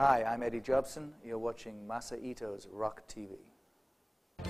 Hi, I'm Eddie Jobson. You're watching Masa Ito's Rock TV.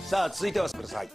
さあ続いてはください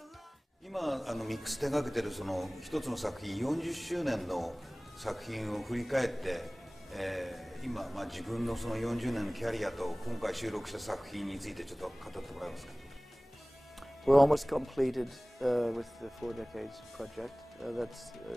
今あのミックス手がけてるその一つの作品40周年の作品を振り返って、えー今、まあ、自分のその40年のキャリアと今回収録した作品についてちょっと語ってもらえますか We're almost completed uh, with the Four Decades project. Uh, that's uh,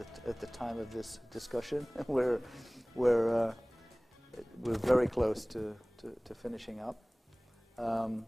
uh, at the time of this discussion. we're, we're, uh, we're very close to, to, to finishing up. Um,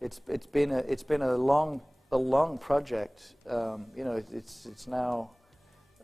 it's, it's been a, it's been a long, a long project. Um, you know, it, it's, it's now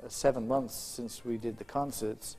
uh, seven months since we did the concerts.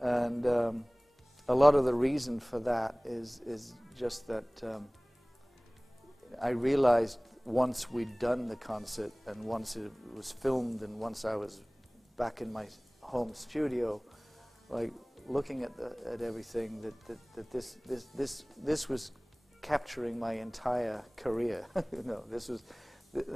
And um, a lot of the reason for that is, is just that um, I realized once we'd done the concert and once it was filmed and once I was back in my home studio, like looking at, the, at everything, that, that, that this, this, this, this was capturing my entire career. you know, this was, th-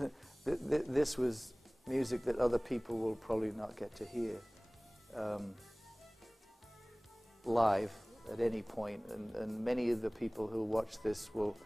th- th- this was music that other people will probably not get to hear um, live at any point, and, and many of the people who watch this will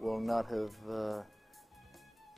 will not have uh,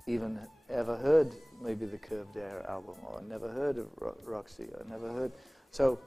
even ever heard maybe the Curved Air album, or never heard of Ro- Roxy, or never heard. So,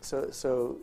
so, so,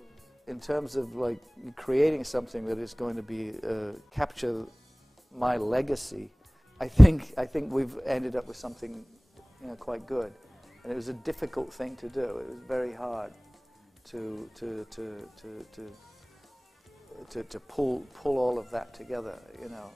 in terms of like creating something that is going to be uh, capture my legacy, I think I think we've ended up with something, you know, quite good. And it was a difficult thing to do. It was very hard to to to to to to, to pull pull all of that together, you know.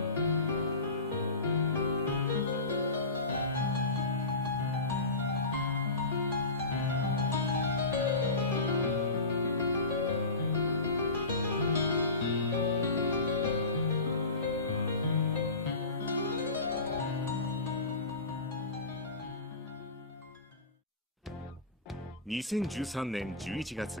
2013年11月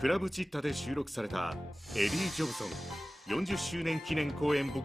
クラブチッタで収録されたエディ・ジョブソン40周年記念公演ボッ